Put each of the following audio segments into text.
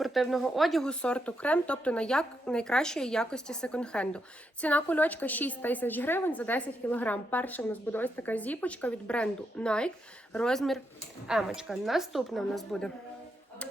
спортивного одягу сорту крем, тобто на як... найкращої якості секонд-хенду. Ціна кульочка 6 тисяч гривень за 10 кг. Перша у нас буде ось така зіпочка від бренду Nike, розмір емочка. Наступна у нас буде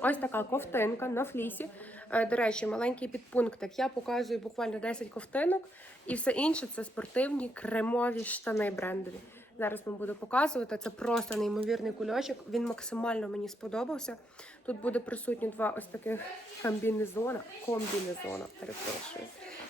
ось така ковтинка на флісі. Е, До речі, маленький підпунктик. Я показую буквально 10 ковтинок, і все інше це спортивні кремові штани брендові. Зараз вам буду показувати. Це просто неймовірний кульочок. Він максимально мені сподобався. Тут буде присутні два ось таких комбінезона. Комбінезона, перепрошую.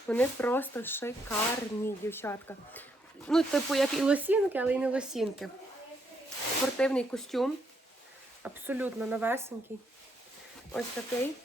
Вони просто шикарні, дівчатка. Ну, типу, як і лосінки, але й не лосінки. Спортивний костюм. Абсолютно новесенький. Ось такий.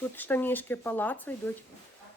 Тут штанішки палацу йдуть.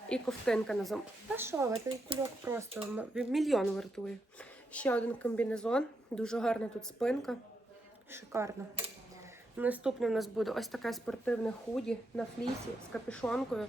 І ковтинка на зам. Та що ви, цей кульок просто мільйон вартує. Ще один комбінезон. Дуже гарна тут спинка. Шикарно. Наступне у нас буде ось таке спортивне худі на флісі з капюшонкою.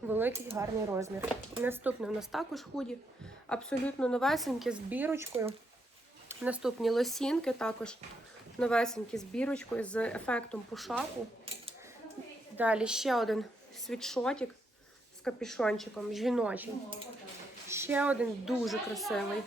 Великий гарний розмір. Наступне у нас також худі. Абсолютно новесеньке з бірочкою. Наступні лосінки також новесенькі з бірочкою з ефектом пушапу. Далі ще один світшотик з капюшончиком, жіночий. Ще один дуже красивий.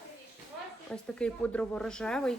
Ось такий пудрово-рожевий.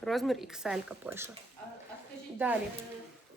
Розмір XL пише. Далі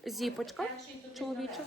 зіпочка чоловіча.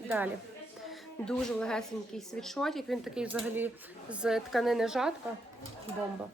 Далі. Дуже легесенький світшотик. Він такий взагалі з тканини жатка. Бомба.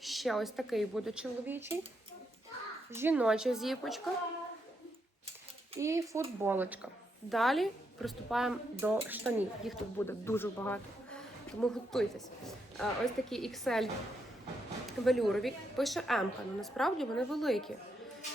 Ще ось такий буде чоловічий. Жіноча зіпочка і футболочка. Далі приступаємо до штанів. Їх тут буде дуже багато. Тому готуйтесь. Ось такі XL велюрові. Пише М, ну насправді вони великі.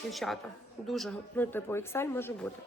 Дівчата. Дуже, ну, типу, XL може бути.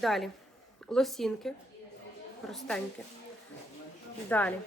Далі лосінки. Простенькі. Далі.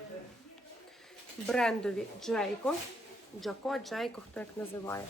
Брендові Джейко. Джако, Джейко, хто як називає.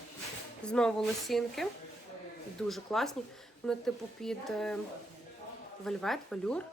Знову лосінки. Дуже класні. Вони, типу, під е, вельвет, велюр.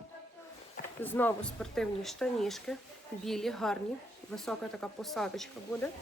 Знову спортивні штанішки. Білі, гарні. Висока така посадочка буде.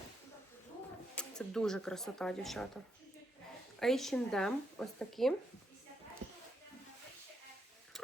Це дуже красота, дівчата. H&M, ось такі.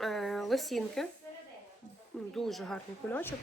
Е, лосінки. Дуже гарний кульочок.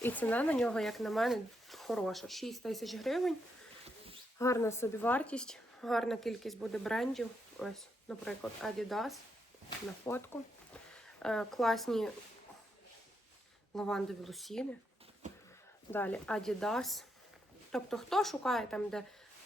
І ціна на нього, як на мене, хороша. 6 тисяч гривень. Гарна собівартість, гарна кількість буде брендів. Ось, наприклад, Adidas на фотку. Е, класні лавандові лосіни. Далі Adidas. Тобто, хто шукає там, де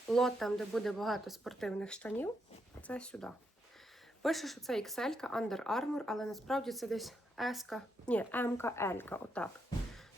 лот, там, де буде багато спортивних штанів, це сюди. Пише, що це XL, Under Armour, але насправді це десь S, ні, M, L, отак.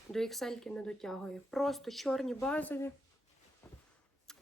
До XL не дотягує. Просто чорні базові.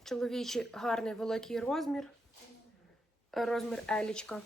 Чоловічий гарний великий розмір. Е, Розмір елічка.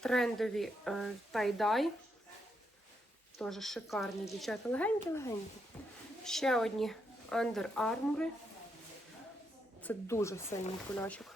Трендові е, тай-дай. Теж шикарні дівчата. Легенькі-легенькі. Ще одні Under Armour. Це дуже сильний кульочок.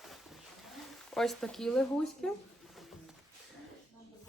Ось такі легуськи.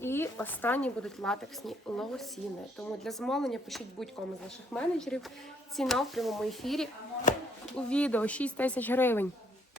І останні будуть латексні лосіни. Тому для замовлення пишіть будь-кому з наших менеджерів. Ціна в прямому ефірі у відео 6 тисяч гривень.